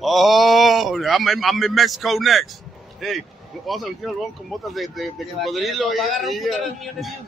Oh, I'm in, I'm in Mexico next. Hey, vamos a vestir al ron con botas de, de, de cocodrilo. y- y-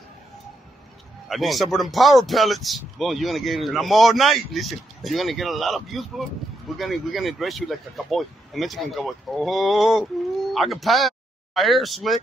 I need some of them power pellets, Boom, you're gonna get and I'm all night. Listen, you're gonna get a lot of views, bro. We're gonna we're gonna dress you like a cowboy, a Mexican cowboy. Oh, I can pass. My hair slick.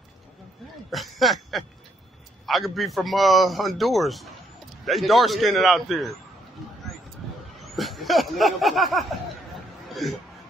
I could be from uh, Honduras. They dark skinned out there.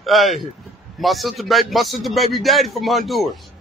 hey, my sister baby, my sister baby daddy from Honduras.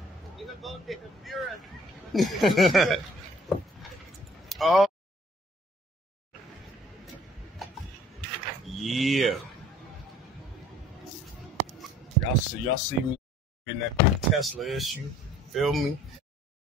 oh, yeah. Y'all see, y'all see me in that big Tesla issue. Feel me?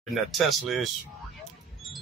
In that Tesla issue.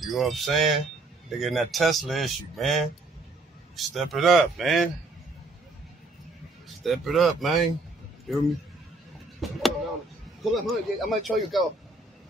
You know what I'm saying? Nigga in that Tesla issue, man. Step it up, man. Step it up, man. Feel me? Pull up, huh? I'm gonna show you go.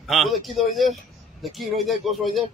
Huh? Pull the key right there. The key right there goes right there.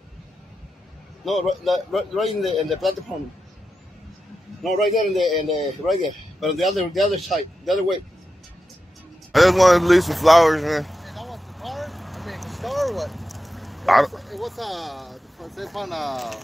No, right, right- right, right in the in the platform. No, right there in the in the right there. But on the other the other side, the other way. I just want to leave some flowers, man. that was the car? I mean, star or what? I It was, it was uh, it on uh, uh,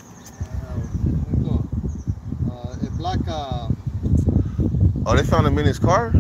what do you call it? uh, a black, uh, Oh, they found him in his car?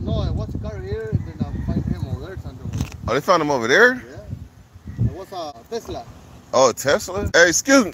no, it was a car here, and then I find him over there somewhere. Oh, they found him over there? Yeah. It was a Tesla. Oh, Tesla? Hey, excuse me.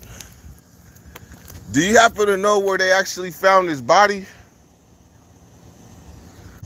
Do you happen to know where they actually found his body?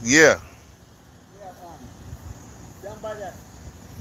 Yeah. Yeah, um, down by that,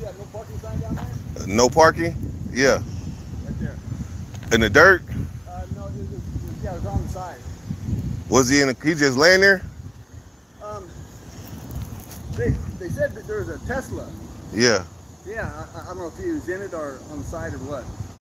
yeah, no parking sign down there? No parking? Yeah. Right there. In the dirt? Uh, no, it was, it was, yeah, it was on the side. Was he in the, he just laying there? Um, they, they said that there was a Tesla. Yeah. Yeah, I, I don't know if he was in it or on the side or what.